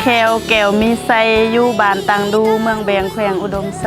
แควแก้วมีไซอยู่บ้านตังดูเมืองแบงแขวงอุดมไซ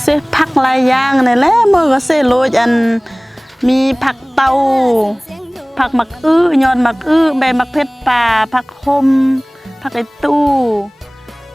เสผักลายย่างนี่แหละมือก็เสโลดอันมีผักเตาผักหมักอื้อยอดหมักอื้อใบหมักเพชรป่าผักคมผักไอตู้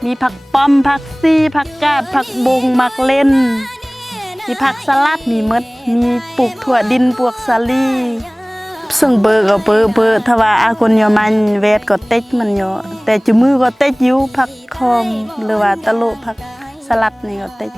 มีผักป้อมผักซี่ผักกาดผักบงหมักเล่นมีผักสลัดมีมดมีปลูกถั่วดินปลวกสาลี ซึ่งเบอร์ก็เบอร์เบอร์ถ้าว่าอาคนยอมันเวทก็เต็กมันยอแต่จมือก็เต็กอยู่ผักคอมหรือว่าตะโลผักสลัดนี่ก็เต็ก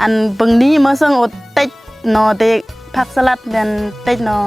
อันเบิ่งนี้มาซึ่งอดเต็กหนอเต็กผักสลัดเดินเต็กหนอ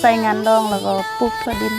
ใส่งานดองแล้วก็ปลูกถั่วดิน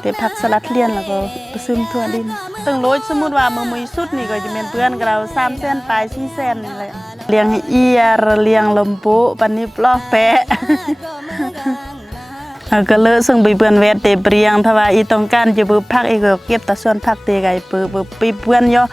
แต่ผักสลัดเลียนแล้วก็ไปซึมถั่วดินตึงโรยสมมุติว่ามือมือสุดนี่ก็จะเป็นเพื่อนกับเรา3เส้นปลาย4เส้นนี่แหละเลี้ยงให้เอียรเลี้ยงลมปุปันนี้ปลอกแปะ เอาก็เลอะซึ่งไปเปื้อนแวดเตเปรียงถ้าว่าอีต้องการจะเบิบพักอีก็เก็บตะส่วนพักเตไก่เปื้อเปื้อไปเปื้อนย่อ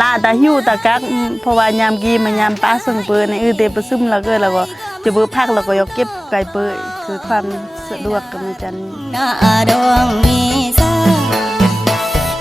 ลาตะหิ้วตะกักเพราะว่ายามกีมายามป้าซึ่งปื้อนี่อือเตปซึมแล้วก็แล้วก็จะเบิบพักแล้วก็ยกเก็บไก่เปื้อคือความสะดวกกับมันจันหน้าดวงมีสา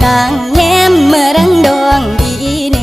ดางแย้มเมื่อรังดวงดีเน่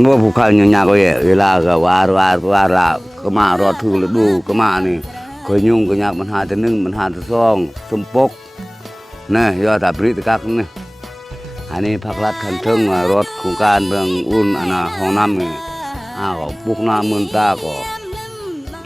เมื่อผู้ข้าวยางๆก็เยเวลาก็วารวารวาระก็มารอถือฤดูก็มานี่คอยยุ่งก็ยากมันหาแต่นึ่งมันหาแต่สองสมปกนี่ยอดตาบริตะกักนี่อันนี้ภาครัฐคันเทิงรถโครงการเบืองอุ่นอันน่ะห้องน้ำนี่อ้าวปุกน้ำมืนตาก็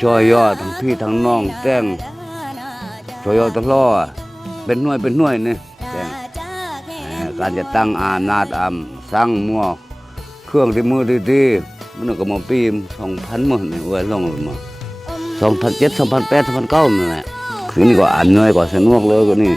ช่วยยอดทั้งพี่ทั้งน้องแต้งช่วยยอดตลอดเป็นหน่วยเป็นหน่วยนี่แจ้งการจะตั้งอาณาจอำสร้างมั่ว เครื่องที่มือดีๆมันก็มาปีมสองพันมื่นี่ไว้ลงมาสองพันเจ็ดสองพันแปดสองพันเก้านี่นแหละคือนี่ก็อ่านน้อยกว่าสนุกเลยก็นี่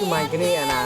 สมัยก็นี่อะนะ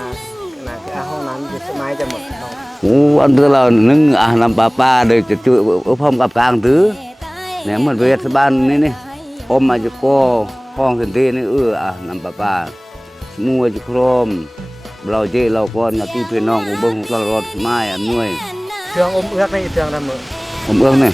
นะคือห้องน้ำจะสมัยจะหมดเนาะโอ้อันเดียวเรานึงอาน้ำปลาปลาเดี๋ยวจะจุพร้อมกับกลางถือเนี่ยมันเวทบ้านนี่นี่อมมาจะก็ห้องสันตินี่เอออะน้ำปลาปลามัวจะโครมเราเจเราก็นาที่พี่น้องของเบิ้งของเรารถไม้อันน้วย เครื่องอมเอือกในเครื่องดำมืออมเอื้องนี่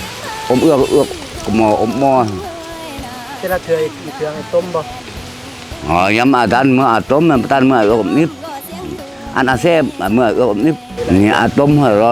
อมเอื้องเอื้องกับหมออมหมอเจละเทืออีกเครื่องไอ้ต้มบ่อ๋อยำอาตันเมื่ออาต้มมันตันเมื่อเอื้องนิบอันอาเซมเมื่อเอื้องนิบนี่อาต้มให้รอ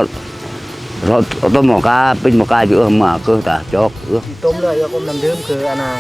รอต้มหมอกาเป็นหมอกาอยู่เอื้องมาก็ตาจอกเอื้องที่ต้มเลยเอือกอมน้ำดื่มคืออะนะ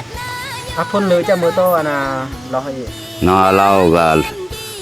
อักพ่นเลยจะมือโตอะนะเราให้นอเราก็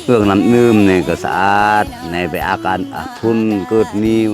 เอื้องน้ำนื่มนี่ก็สะอาดในไปอาการอาพุนเกิดนิ่ว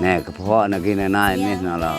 แน่กระเพาะนะกินนายนี่นะเรา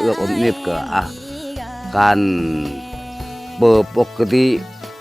เอื้ออมนิบก็อะการเปิดปกติ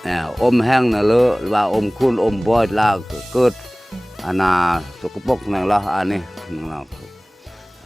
เอ่ออมแห้งน่ะเลอะหรือว่าอมคุ้นอมบอยลาเกิดอันน่ะสกปรกนั่นละอันนี้นั่นละ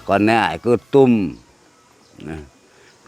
ก่อนแน่ไอ้เกิดตุ่มนะ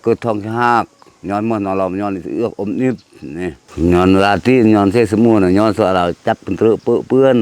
เกิดทองหักย้อนมันนอเราย้อนเอื้ออมนิบนี่ย้อนราตรีย้อนเสสมูน่ย้อนสวเราจับเป็นเตอะเปื้อเปื้อน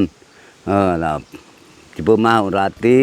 เออเราจิเปิ้มาราตี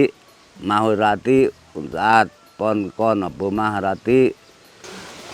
รีมาหราตรีอุสะอาดปอนก้อนน่ะเปิ้มาราตรี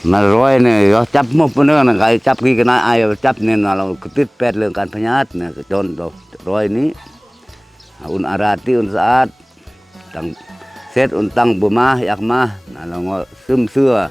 mà rồi này nó chấp một bữa nữa là cái chấp cái cái này ai mà chấp nên là cái tiết pet lượng can phanyat này cái chon rồi rồi ní un arati un saat tang set un tang buma yak ma là là ngọ sum xưa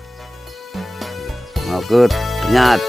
ngọ cướp nhạt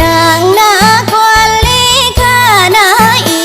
นางนาควรลีค่านาอี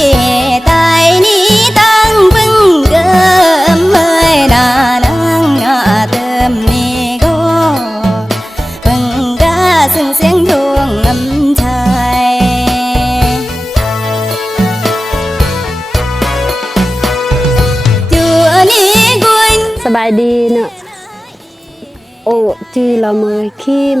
เราเมยคิม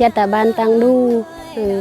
ยาตาบานตังดูเออ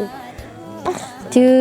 จือ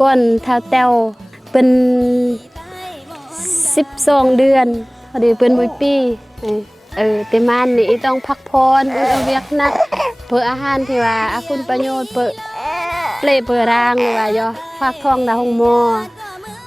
ก้อนท้าเต้วเป็นสิบสองเดือนพอดีเป็นบุยปีเออเออแต่มันนี่ต้องพักพรเอเวียกหนักเพื่ออาหารที่ว่าอาคุณประโยชน์เพื่อเปลเพื่อรางหรือว่าย่อฝากท้องดาวหงมอ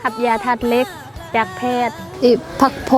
หับยาทัดเล็กจากแพทย์อีพักพ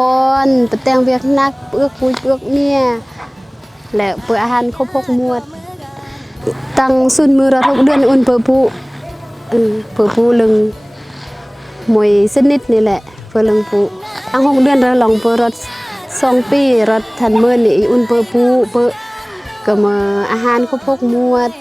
รไปแต่งเวียกหนักเอื้อกปุยเอื้อกเมีย และเปิดอาหารครบหกมวด ตั้งสุนมือเราทุกเดือนอุ่นเปิดผู้เอออเพื่อผู้ลึงมวยสนิดนี่แหละเพื่อลึงผู้อังหกเดือนเราลองเพื่อรถสองปีรถทันเมื่อนี่อุ่นเพื่อผู้เพื่อก็มาอาหารเขาพกมวด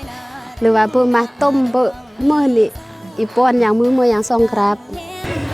หรือว่าเพื่อมาต้มเพื่อเมื่อนี่อีป้อนอย่างมือเมื่ออย่างสองครับ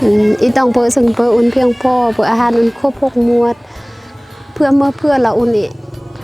อืมอีต้องเพื่อซึ่งเพื่ออุ่นเพียงพอเพื่ออาหารอุ่นครบพกมวด เพื่อเมื่อเพื่อเราอุ่นนี่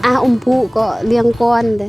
อาอุมผู้ก็เลี้ยงก้อนเด้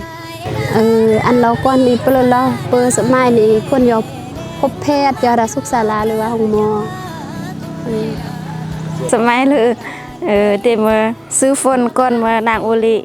เอออันเราก้อนนี้เปลแล้วเปอสมัยนี้คนยอพบแพทย์ยาดาสุขศาลาหรือว่าห้องหมอสมัยเลยเออเตมาซื้อฝนก่อนมานางโอลิ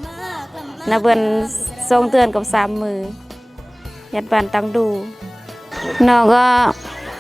นาเบินทรงเตือนกับสามมือยัดบานตังดูนอกก็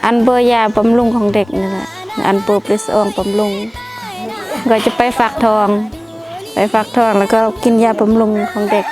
อันเบอร์ยาบำรุงของเด็กนี่แหละอันเบอร์ปริสอองบำรุงก็จะไปฝากทอง ไปฝากทองแล้วก็กินยาบำรุงของเด็ก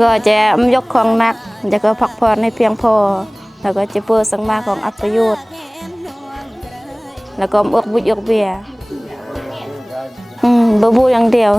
ก็จะยกของหนักจะก็พักผ่อนให้เพียงพอ แล้วก็จะเปิดสังมาของอัปประโยชน์ แล้วก็อวกบุญอวกเบียอืมเบอร์บูอย่างเดียว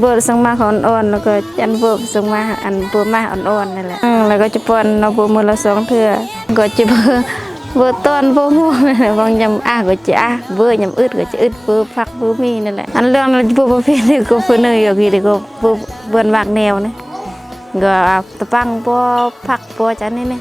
เบอร์สังมาของอ่อนแล้วก็อันเบอร์สังมาอันเบอร์มาอ่อนๆนั่นแหละแล้วก็จะป้อนเอาเบอร์มือละสองเทื่อก็จะเบอร์ เบอร์ต้นเบอร์หัวบางยำอะก็จะอะเบอร์ยำอึดก็จะอึดเบอร์พักเบอร์มีนั่นแหละอันเรื่องนั้นเบอร์ประเภทนี้ก็ฟืนเนยอยู่กี่เดียวก็เบอร์เบอร์มากแนวนะก็ตะปังปอพักปอจันนี่เนี่ย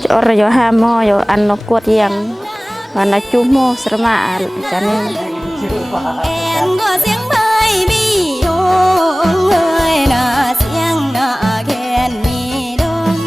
จะอรยหาหมออยู่อันนกกวดยัง Warna cumo serma jane แอนก็เสียงไม้บีโยงเอ้ยนาเสียงนาแคนมีดม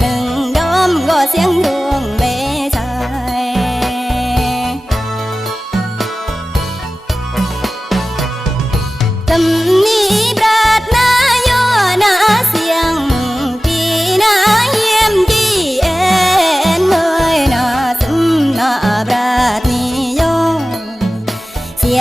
หนึ่งดมก็เสียงด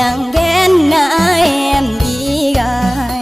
เสียงแก่นนายแอมดีกาย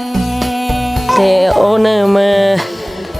thì ô nơ mơ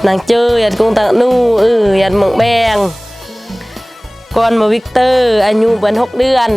nàng chơi yat cung tặng nu ừ yat mộng beng con mà Victor anh nhu bấn hốc ดือน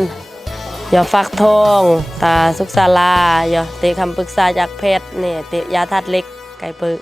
อย่าฟักทอง ตาสุขศาลาอย่าเตะคำปรึกษาจากแพทย์เนี่ยเตะยาธาตุเล็กไก่ปิก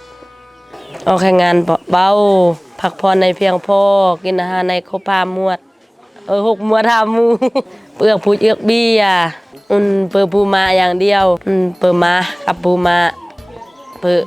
ออกแข่งงานเบาพักผ่อนในเพียงพอกินอาหารในครบพามวด เออหกมวดทามูเปลือกผู้เอือกเบี้ย อุ่นเปิดปูมาอย่างเดียวอืมเปิดมากับปูมาเปิด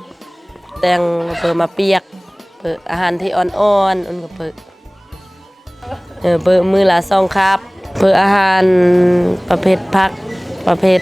แตงเปิดมาเปียก เปิดอาหารที่อ่อนๆอุ่นก็เปิดเออเปิดมือละซองครับ เปิดอาหารประเภทพักประเภท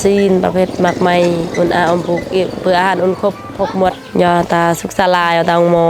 ซีนประเภทหมักไม้อุ่นอาอมผูกอีกเปิดอาหารอุ่นครบหกหมดยาตาสุขศาลายาตาองมอ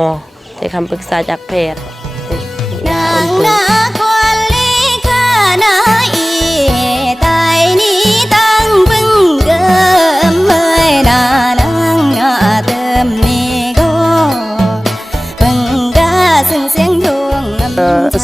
ได้คำปรึกษาจากแพทย์นางนาค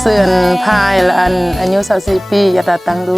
เสื่อนพายละอันอายุสาสิปีอย่าตัดตังดู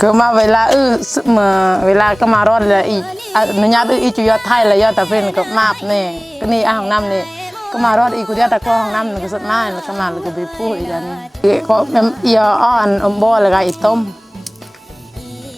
ก็มาเวลาเออเมื่อเวลาก็มารอดเลยอีอนุญาตอีจุยอดไทยเลยยอดตะเป็นก็มาบเนี่ยก็นี่อ่างน้ำนี่ก็มารอดอีกุยอดตะกร้อห้องน้ำนี่ก็สุดน้าแล้วก็มาแล้วก็ไปพูดอีกันนี้ก็นเอียอ้อนอมบ่อแล้วก็อีต้ม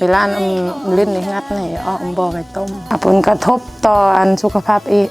เวลาอมลิ้นนี่งัดนี่อ้ออมบ่อไปต้มอะผลกระทบต่ออันสุขภาพอี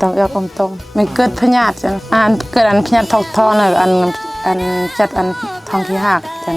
ต้องเอืออมต้มมันเกิดพยาธิอันเกิดอันพยาธิทองทองเลยอัน อันจัดอันทองที่หักจัง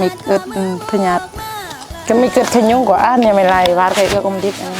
มีเกิดพยาธิก็มีเกิดขยุ่งกว่าอันเนี่ยไม่ไรวาดไปเอือกมดิบอัน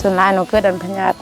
ส่วนลายหนูเกิดอันพยาธิ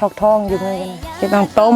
ทองทองอยู่มือกันที่ต้องต้ม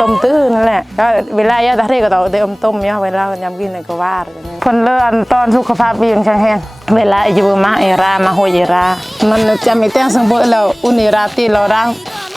ต้มตื้อนั่นแหละก็เวลาย่าตาเทก็ต้องเดิมต้มเนี่ยเวลายำกินเลยก็ว่ากันคนเลื่อนตอนสุขภาพดีแข็งแรงเวลาอยู่มาเอรามาโฮยรา มันจะมีแต้งสังเบอเราอุนิราตีเราร่าง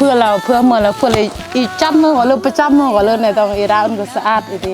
พื่อเราเพื่อเมื่อเราเพื่อเลยอีจับมือก็เลยไปจับมือก็เลยในตรงอีราอุนก็สะอาดอีดี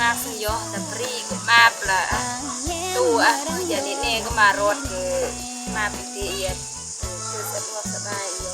นาสยองจะปรีก็มาปละตัวอะอย่างนี้เน่ก็มารถคือมาปิติเอียดคือสะดวกสบายอยู่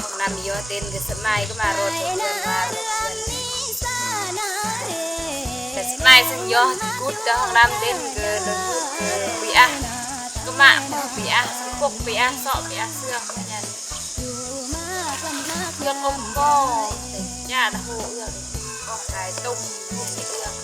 ห้องน้ำยอเต้นก็สมัยก็มารถมาแต่สมัยสัญญะกูจะห้องน้ำเต้นก็เดินปีอะก็มาปีอะกบปีอะสอบปีอะเสื้อขยัน เสื้ออมก็ย่าตะโหเอื้องก็ขายตุ้มเอื้อง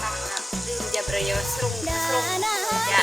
ตักน้ำดื่มยาประโยชน์สรุงสรุงยา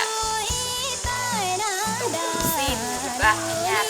ตุ้มซีนบ้างญาติ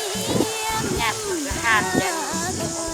ญาติกระหานยัน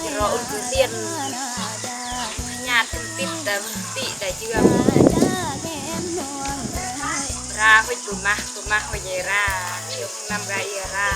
จะรออุ่นเตียนติดแต่ติได้เจือมราไปตุมมาตุมมาหอยราเที่ยวนำกายรา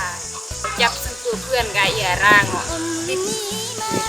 จับสังตัวเพื่อนกายรางอะติด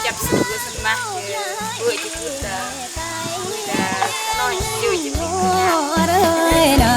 จับสังตัวสมาเจอด้วยที่พูดแต่แต่น้อยจืดจะติด ơi nằm